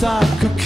sun.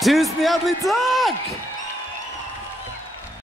Tschüss, Niadli Tag!